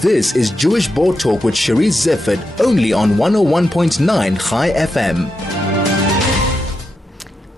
This is Jewish Board Talk with Cherise Zifford, only on 101.9 Chai FM.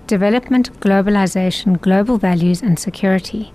Development, Globalization, Global Values and Security.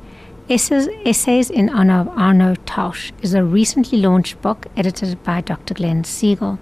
Essays, Essays in Honor of Arno Tausch is a recently launched book edited by Dr. Glen Segell.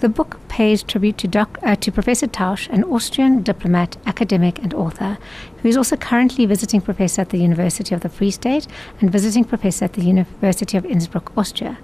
The book pays tribute to, doc, uh, to Professor Tausch, an Austrian diplomat, academic, and author, who is also currently visiting professor at the University of the Free State and visiting professor at the University of Innsbruck, Austria.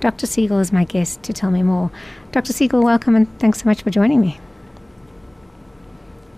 Dr. Segell is my guest to tell me more. Dr. Segell, welcome and thanks so much for joining me.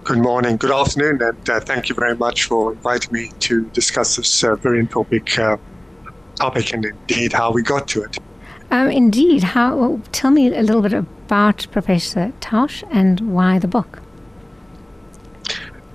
Good morning, good afternoon, and uh, thank you very much for inviting me to discuss this uh, very topic, uh, topic and indeed how we got to it. Um, indeed. How? Tell me a little bit about Professor Tausch and why the book.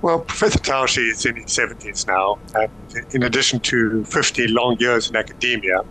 Well, Professor Tausch is in his 70s now, and in addition to 50 long years in academia,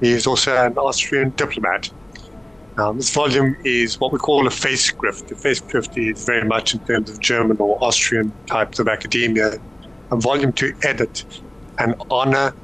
he is also an Austrian diplomat. Um, this volume is what we call a Festschrift. A Festschrift is very much in terms of German or Austrian types of academia, a volume to edit and honor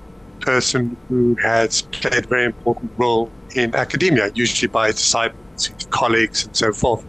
person who has played a very important role in academia, usually by his disciples, his colleagues, and so forth.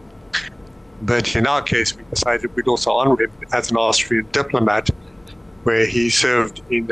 But in our case, we decided we'd also honor him as an Austrian diplomat, where he served in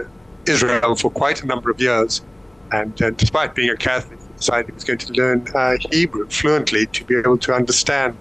Israel for quite a number of years. And uh, despite being a Catholic, he decided he was going to learn uh, Hebrew fluently to be able to understand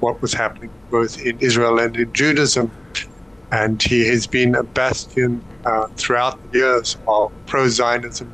what was happening both in Israel and in Judaism. And he has been a bastion uh, throughout the years of pro-Zionism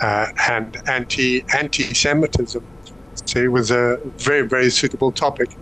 uh, and anti anti-Semitism. So it was a very very suitable topic,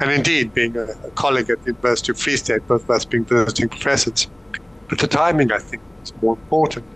and indeed, being a, a colleague at the University of Free State, both of us being visiting professors, but the timing I think is more important.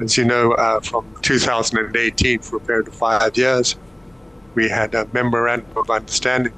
As you know, uh, from 2018 for a period of five years, we had a memorandum of understanding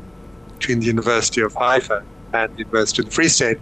between the University of Haifa and of the Free State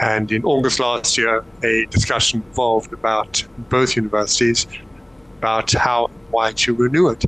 and in August last year, a discussion evolved about both universities about how and why to renew it.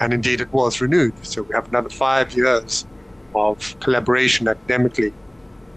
And indeed, it was renewed. So we have another five years of collaboration academically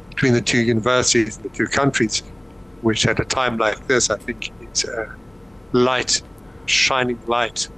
between the two universities and the two countries, which at a time like this, I think is a light, shining light,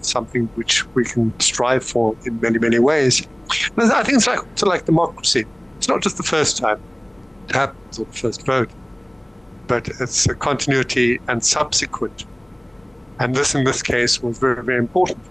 something which we can strive for in many, many ways. I think it's like, it's like democracy. It's not just the first time it happens on the first vote, but it's a continuity and subsequent. And this, in this case, was very, very important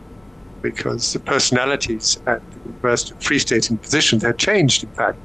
because the personalities at the University of Free State in positions had changed, in fact.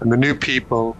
And the new people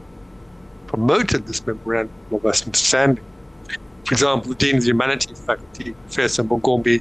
promoted this memorandum of understanding. For example, the Dean of the Humanities faculty, Professor Mogomme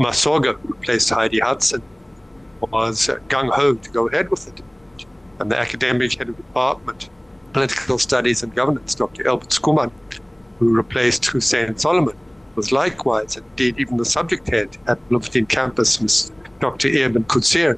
Masoga, who replaced Heidi Hudson, was gung ho to go ahead with it. And the academic head of the department political studies and governance, Dr. Albert Schoeman, who replaced Hussein Solomon, was likewise, indeed, even the subject head at Bloemfontein campus, Ms. Dr. Eben Coetzee,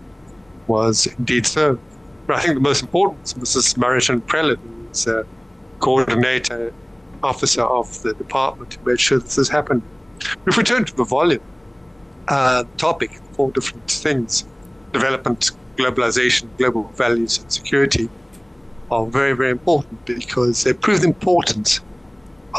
was indeed so. But I think the most important was Mrs. Marishan Prelin, who a coordinator, officer of the department who made sure this has happened. If we turn to the volume, uh, topic, four different things development, globalization, global values, and security are very, very important because they prove the importance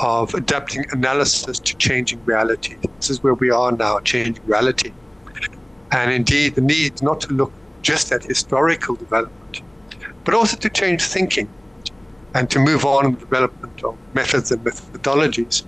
of adapting analysis to changing reality. This is where we are now, changing reality. And indeed, the need not to look just at historical development, but also to change thinking and to move on in the development of methods and methodologies.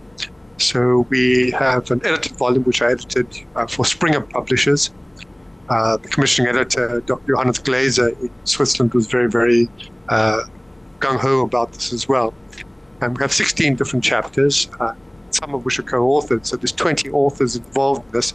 So we have an edited volume which I edited uh, for Springer Publishers. Uh, the commissioning editor, Dr. Johannes Glaeser in Switzerland, was very, very uh, gung ho about this as well. And we have 16 different chapters, uh, some of which are co authored. So there's 20 authors involved in this.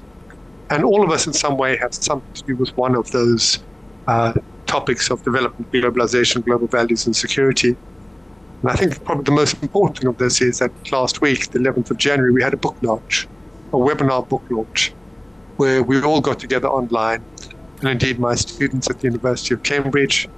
And all of us, in some way, have something to do with one of those uh, topics of development, globalization, global values, and security. And I think probably the most important of this is that last week, the 11th of January, we had a book launch, a webinar book launch, where we all got together online. And indeed, my students at the University of Cambridge,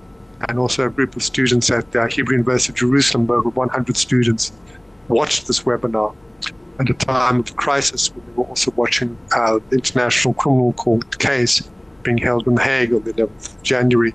and also a group of students at the Hebrew University of Jerusalem, over 100 students, watched this webinar at a time of crisis when they were also watching uh, the International Criminal Court case being held in The Hague on the 11th of January.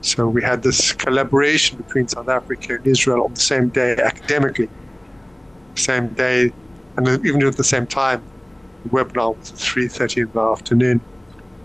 So we had this collaboration between South Africa and Israel on the same day academically, same day, and even at the same time, the webinar was at 3.30 in the afternoon.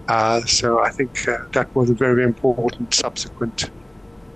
Uh, so I think uh, that was a very important subsequent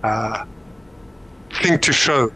uh, thing to show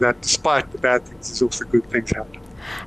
that despite the bad things, there's also good things happening.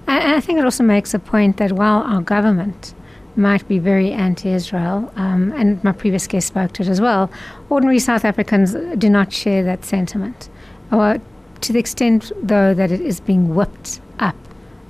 And I think it also makes a point that while our government might be very anti Israel, um, and my previous guest spoke to it as well, ordinary South Africans do not share that sentiment. To the extent, though, that it is being whipped up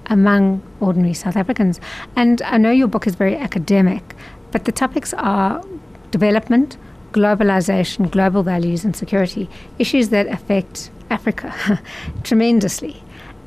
among ordinary South Africans. And I know your book is very academic, but the topics are development, globalization, global values, and security, issues that affect Africa tremendously.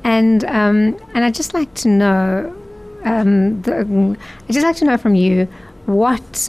And um, and I'd just like to know, um, the, I'd just like to know from you what,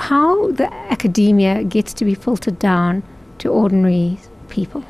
how the academia gets to be filtered down to ordinary people.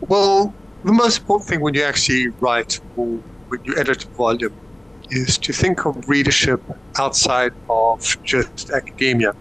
Well, the most important thing when you actually write or when you edit a volume is to think of readership outside of just academia.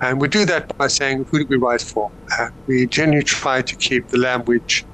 And we do that by saying, who do we write for? And we generally try to keep the language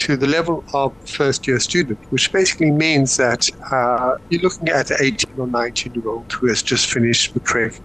to the level of first year student, which basically means that uh, you're looking at an 18 or 19 year old who has just finished matric.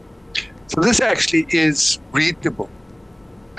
So this actually is readable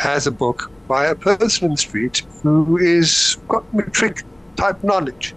as a book by a person in the street who is got matric type knowledge.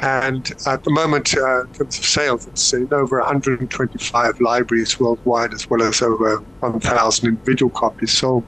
And at the moment, uh, in terms of sales, it's in over 125 libraries worldwide, as well as over 1,000 individual copies sold.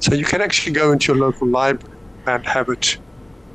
So you can actually go into your local library and have it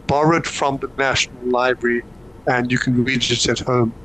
borrowed from the National Library, and you can read it at home.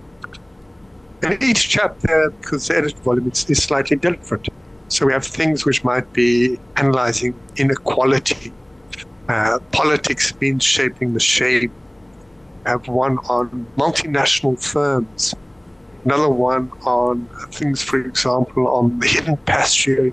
And each chapter, because the edited volume is, is slightly different. So we have things which might be analyzing inequality, uh, politics means shaping the shape We have one on multinational firms, another one on things, for example, on the hidden pattern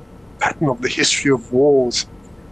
of the history of wars,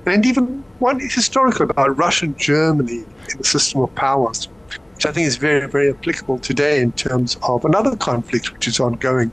and even one historical about Russian Germany in the system of powers, which I think is very, very applicable today in terms of another conflict which is ongoing,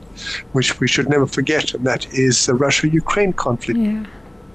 which we should never forget, and that is the Russia-Ukraine conflict, yeah.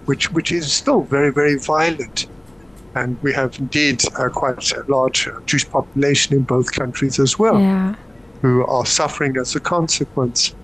which which is still very, very violent. And we have indeed uh, quite a large Jewish population in both countries as well, yeah. who are suffering as a consequence.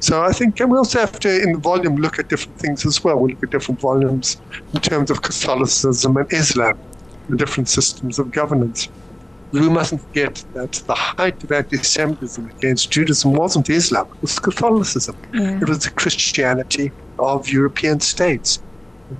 So I think we also have to, in the volume, look at different things as well. We look at different volumes in terms of Catholicism and Islam, the different systems of governance. We mustn't forget that the height of anti-Semitism against Judaism wasn't Islam; it was Catholicism. Yeah. It was the Christianity of European states.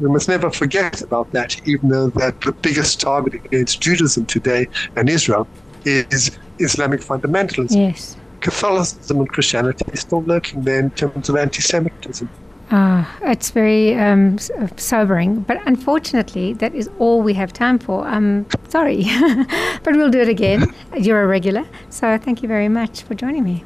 We must never forget about that, even though that the biggest target against Judaism today and Israel is Islamic fundamentalism. Yes. Catholicism and Christianity is still lurking there in terms of anti-Semitism. Ah, it's very um, sobering, but unfortunately, that is all we have time for. I'm sorry, but we'll do it again. You're a regular, so thank you very much for joining me.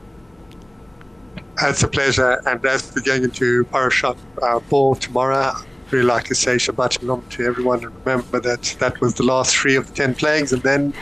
It's a pleasure, and as we're going into Parashat uh, Bo tomorrow, i really like to say Shabbat Shalom to everyone and remember that that was the last three of the ten plagues, and then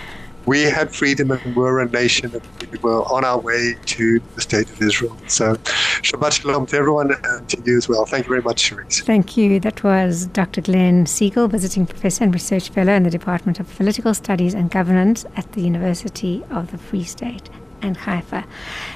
we had freedom and were a nation and we were on our way to the state of Israel. So Shabbat Shalom to everyone and to you as well. Thank you very much, Cherise. Thank you. That was Dr. Glen Segell, visiting professor and research fellow in the Department of Political Studies and Governance at the University of the Free State and Haifa.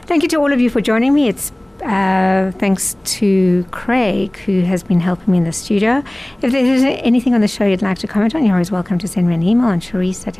Thank you to all of you for joining me. It's uh, thanks to Craig, who has been helping me in the studio. If there's anything on the show you'd like to comment on, you're always welcome to send me an email on cherise at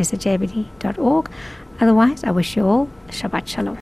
Otherwise, I wish you all Shabbat Shalom.